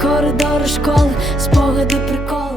Коридори школи, спогади, приколи.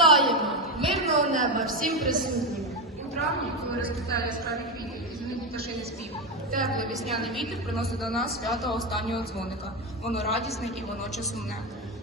Вітаємо! Мирного неба всім присутнім! У травні, коли розквітає яскраві квіти і змінить пташиний спів, теплий весняний вітер приносить до нас свято останнього дзвоника. Воно радісне і водночас сумне.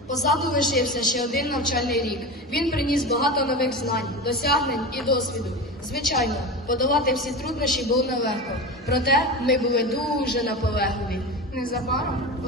Позаду лишився ще один навчальний рік. Він приніс багато нових знань, досягнень і досвіду. Звичайно, подолати всі труднощі було нелегко. Проте ми були дуже наполегливі. Незабаром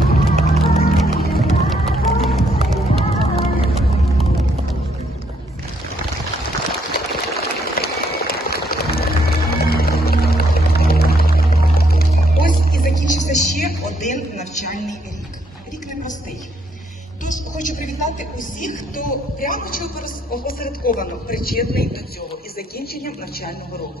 закінченням навчального року.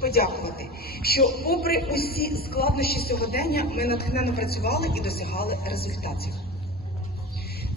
Подякувати, що, попри усі складнощі сьогодення, ми натхненно працювали і досягали результатів.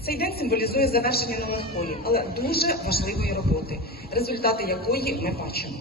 Цей день символізує завершення нелегкої, але дуже важливої роботи, результати якої ми бачимо.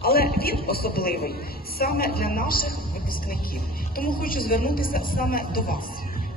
Але він особливий саме для наших випускників. Тому хочу звернутися саме до вас,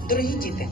дорогі діти.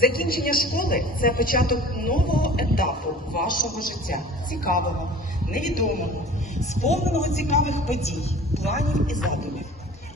Закінчення школи це початок нового етапу вашого життя, цікавого, невідомого, сповненого цікавих подій, планів і задумів.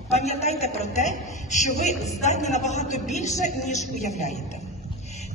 Пам'ятайте про те, що ви здатні набагато більше, ніж уявляєте.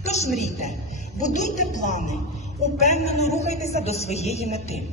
Тож мрійте, будуйте плани, упевнено рухайтеся до своєї мети.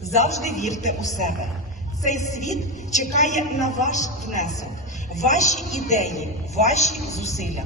Завжди вірте у себе. Цей світ чекає на ваш внесок, ваші ідеї, ваші зусилля.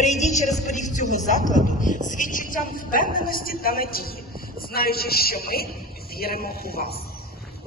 Прийдіть через поріг цього закладу з відчуттям впевненості та надії, знаючи, що ми віримо у вас.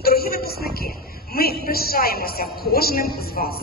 Дорогі випускники, ми пишаємося кожним з вас.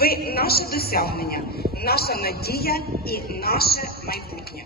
Ви наше досягнення, наша надія і наше майбутнє.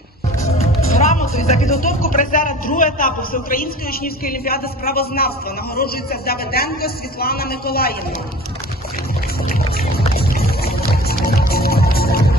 Грамотою за підготовку призера другого етапу Всеукраїнської учнівської олімпіади з правознавства нагороджується Давиденко Світлана Миколаївна.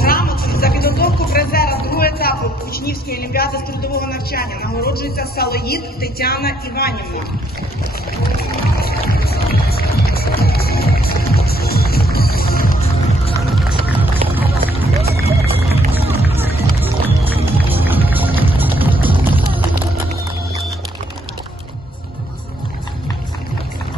Грамотою за підготовку призера другого етапу учнівської олімпіади з трудового навчання нагороджується Салоїд Тетяна Іванівна.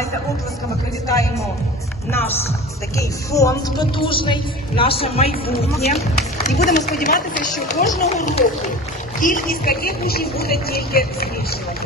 Давайте оплесками привітаємо наш такий фонд потужний, наше майбутнє. І будемо сподіватися, що кожного року кількість таких учнів буде тільки збільшуватися.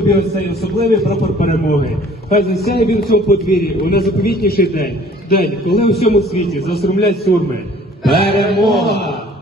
Тобі ось цей особливий прапор перемоги. Хай засяє він в цьому подвір'ї у найзаповітніший день. День, коли у всьому світі засрумлять сурми. Перемога!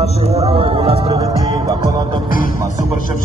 nasze heroe, u nas prewentywa, ponad ma super szef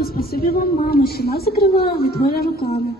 тату, спасибі вам, мамо, що нас закривали від горя руками.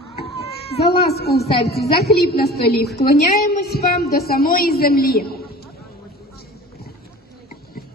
За ласку в серці, за хліб на столі, вклоняємось вам до самої землі.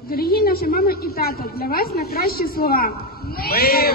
Дорогі наші мами і тато, для вас найкращі слова. Почекайте,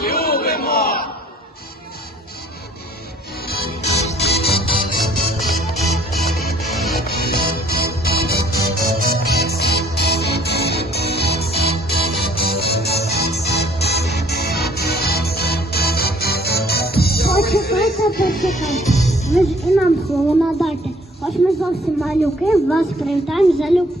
почекайте. Ви ж і нам слово надайте. Хоч ми зовсім малюки, вас привітаємо залюбки.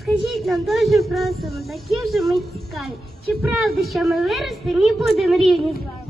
Скажіть нам дуже просимо, такі вже ми цікаві. Чи правда, що ми виростемо і будемо рівні з вами?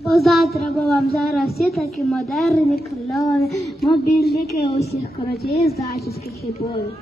Бо завтра, бо вам зараз всі такі модерні, кльові, мобільники усіх коротів, зачіски хіпові.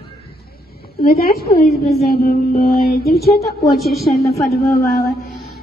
Ви теж колись без були, дівчата очі ще нафарбували,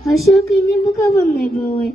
а щоки ніби кавуни були.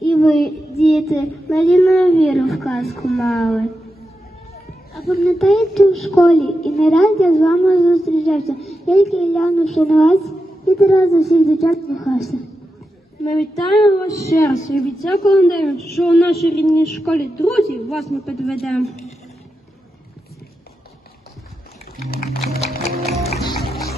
І ви, діти, на віру в казку мали. А пам'ятаєте у школі, і не раз я з вами зустрічався, тільки глянувши на вас, відразу всіх дівчат кохався. Ми вітаємо вас ще раз і обіцяємо, що у нашій рідній школі друзів вас ми підведемо.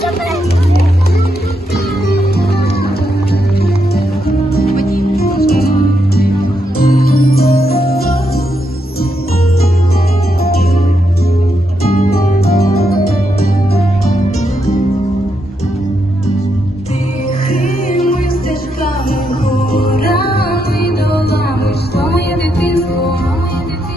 Тихими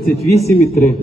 38,3.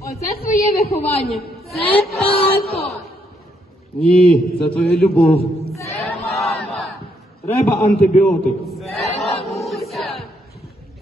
Оце твоє виховання. Це тато. Ні, це твоя любов. Це мама. Треба антибіотик.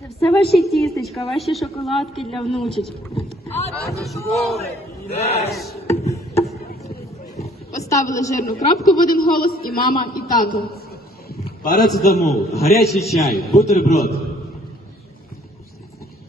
Це все ваші тістечка, ваші шоколадки для внучечок. Поставили жирну крапку в один голос і мама, і тато. Парацетамол, гарячий чай, бутерброд.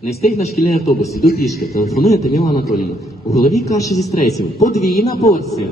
Не встиг на шкільний автобус, іду пішки, телефонує Таміла Анатоліївна. У голові каша зі стресів, подвійна порція.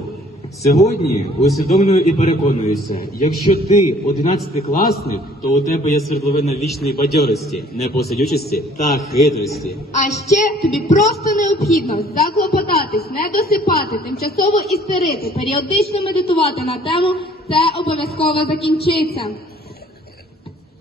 Сьогодні усвідомлюю і переконуюся, якщо ти одинадцятикласник, то у тебе є свердловина вічної бадьорості, непосидючості та хитрості. А ще тобі просто необхідно заклопотатись, не досипати, тимчасово істерити, періодично медитувати на тему це обов'язково закінчиться.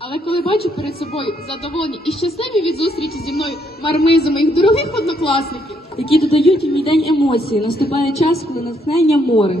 Але коли бачу перед собою задоволені і щасливі від зустрічі зі мною мармизи моїх дорогих однокласників, Які додають у мій день емоції. Наступає час, коли натхнення море.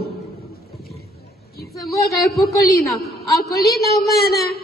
і це море по коліна, а коліна у мене.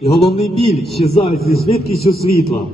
І головний біль щезає зі швидкістю світла.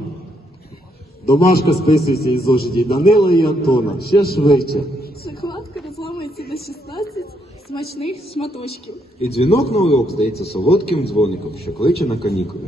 Домашка списується із зошитів Данила і Антона ще швидше. Шоколадка розламується на 16 смачних шматочків. І дзвінок на урок здається солодким дзвоником, що кличе на канікули.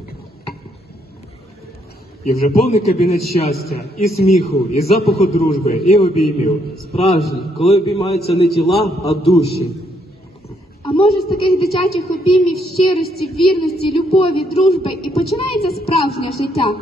І вже повний кабінет щастя, і сміху, і запаху дружби, і обіймів. Справжні, коли обіймаються не тіла, а душі. А може з таких дитячих обіймів щирості, вірності, любові, дружби і починається справжнє життя?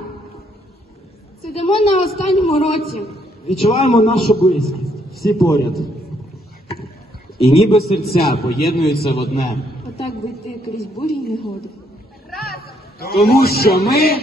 Сидимо на останньому році. Відчуваємо нашу близькість. Всі поряд. І ніби серця поєднуються в одне. Отак би йти крізь бурі й негоди. Тому що ми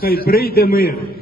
Хай прийде мир.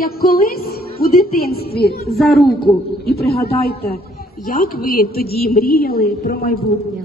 Як колись у дитинстві, за руку і пригадайте, як ви тоді мріяли про майбутнє.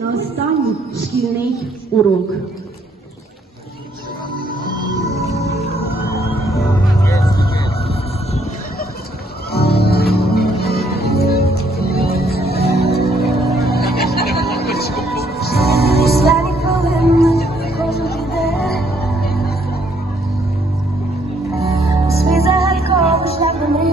На останній шкільний урок.